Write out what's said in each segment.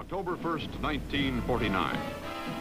October 1st, 1949.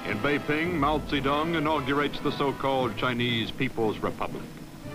In Beiping, Mao Zedong inaugurates the so-called Chinese People's Republic.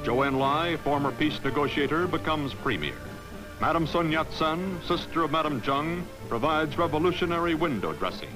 Zhou Enlai, former peace negotiator, becomes premier. Madame Sun Yat-sen, sister of Madame Chiang, provides revolutionary window dressing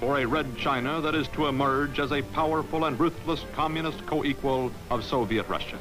for a red China that is to emerge as a powerful and ruthless communist co-equal of Soviet Russia.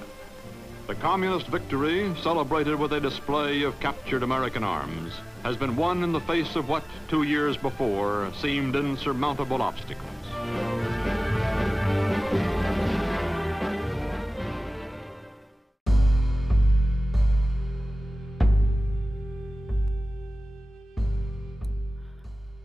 The communist victory, celebrated with a display of captured American arms, has been won in the face of what two years before seemed insurmountable obstacles.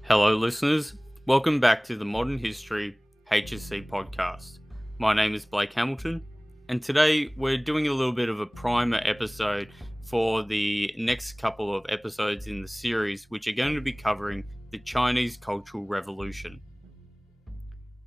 Hello, listeners. Welcome back to the Modern History HSC podcast. My name is Blake Hamilton, and today we're doing a little bit of a primer episode for the next couple of episodes in the series, which are going to be covering the Chinese Cultural Revolution.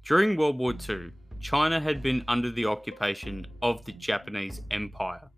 During World War II, China had been under the occupation of the Japanese Empire.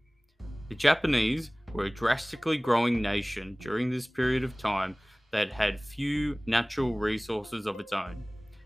The Japanese were a drastically growing nation during this period of time that had few natural resources of its own,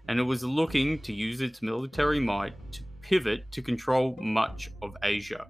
and it was looking to use its military might to pivot to control much of Asia,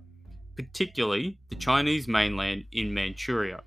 particularly the Chinese mainland in Manchuria.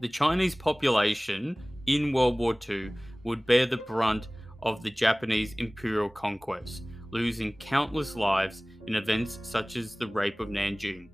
The Chinese population in World War II would bear the brunt of the Japanese imperial conquest, losing countless lives in events such as the Rape of Nanjing.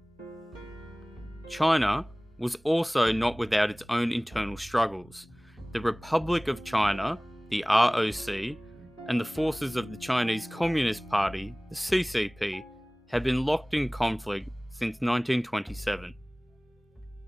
China was also not without its own internal struggles. The Republic of China, the ROC, and the forces of the Chinese Communist Party, the CCP, had been locked in conflict since 1927.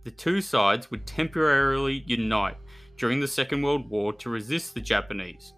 The two sides would temporarily unite during the Second World War to resist the Japanese.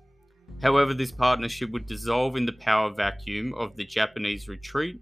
However, this partnership would dissolve in the power vacuum of the Japanese retreat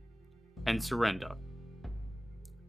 and surrender.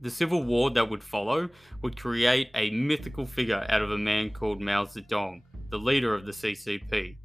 The civil war that would follow would create a mythical figure out of a man called Mao Zedong, the leader of the CCP,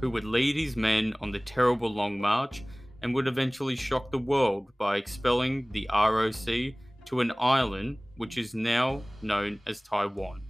who would lead his men on the terrible Long March and would eventually shock the world by expelling the ROC to an island which is now known as Taiwan.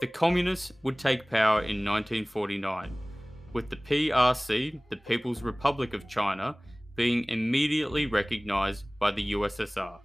The Communists would take power in 1949, with the PRC, the People's Republic of China, being immediately recognized by the USSR.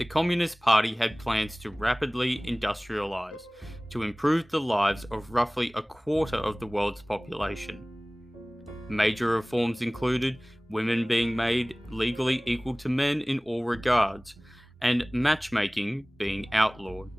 The Communist Party had plans to rapidly industrialize to improve the lives of roughly a quarter of the world's population. Major reforms included women being made legally equal to men in all regards, and matchmaking being outlawed.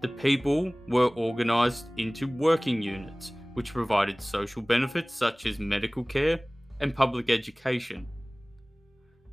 The people were organized into working units, which provided social benefits such as medical care, and public education.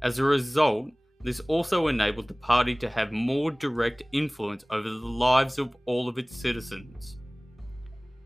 As a result, this also enabled the party to have more direct influence over the lives of all of its citizens.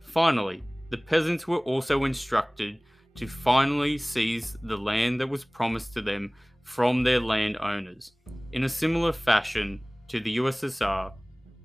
Finally, the peasants were also instructed to finally seize the land that was promised to them from their landowners, in a similar fashion to the USSR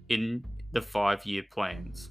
in the five year plans.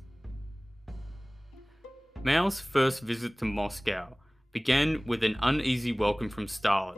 Mao's first visit to Moscow began with an uneasy welcome from Stalin.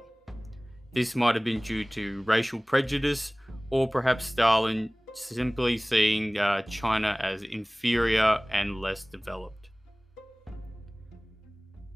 This might have been due to racial prejudice, or perhaps Stalin simply seeing uh, China as inferior and less developed.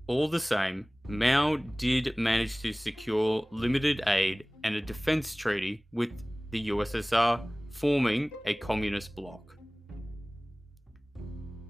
All the same, Mao did manage to secure limited aid and a defense treaty with the USSR, forming a communist bloc.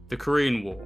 The Korean War.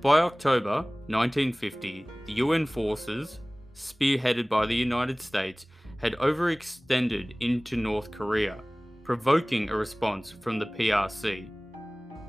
By October 1950, the UN forces, spearheaded by the United States, had overextended into North Korea, provoking a response from the PRC.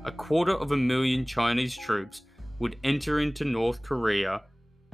A quarter of a million Chinese troops would enter into North Korea,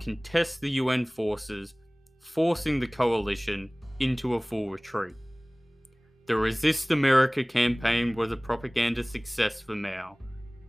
contest the UN forces, forcing the coalition into a full retreat. The Resist America campaign was a propaganda success for Mao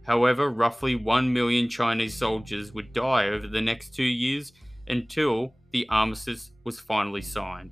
However, roughly 1 million Chinese soldiers would die over the next two years until the armistice was finally signed.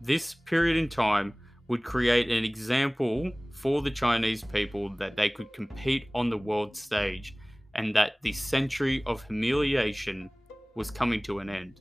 This period in time would create an example for the Chinese people that they could compete on the world stage and that the century of humiliation was coming to an end.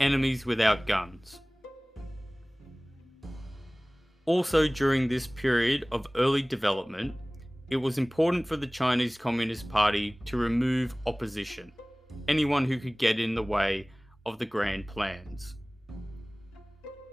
Enemies without guns. Also, during this period of early development, it was important for the Chinese Communist Party to remove opposition, anyone who could get in the way of the grand plans.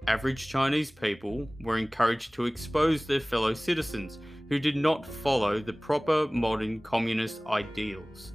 Average Chinese people were encouraged to expose their fellow citizens who did not follow the proper modern communist ideals.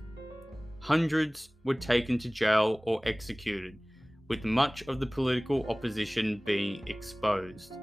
Hundreds were taken to jail or executed, with much of the political opposition being exposed.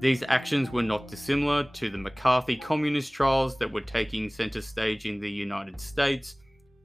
These actions were not dissimilar to the McCarthy communist trials that were taking centre stage in the United States,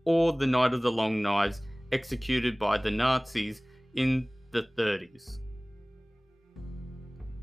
or the Night of the Long Knives executed by the Nazis in the 30s.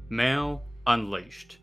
Mao Unleashed.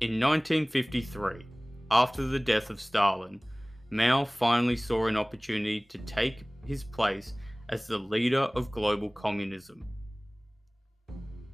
In 1953, after the death of Stalin, Mao finally saw an opportunity to take his place as the leader of global communism.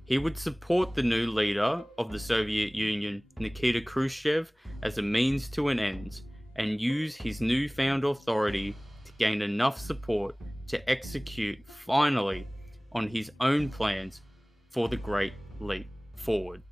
He would support the new leader of the Soviet Union, Nikita Khrushchev, as a means to an end and use his newfound authority to gain enough support to execute finally on his own plans for the Great Leap Forward.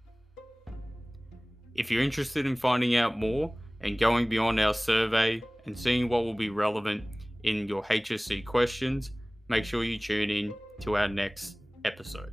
If you're interested in finding out more and going beyond our survey and seeing what will be relevant in your HSC questions, make sure you tune in to our next episode.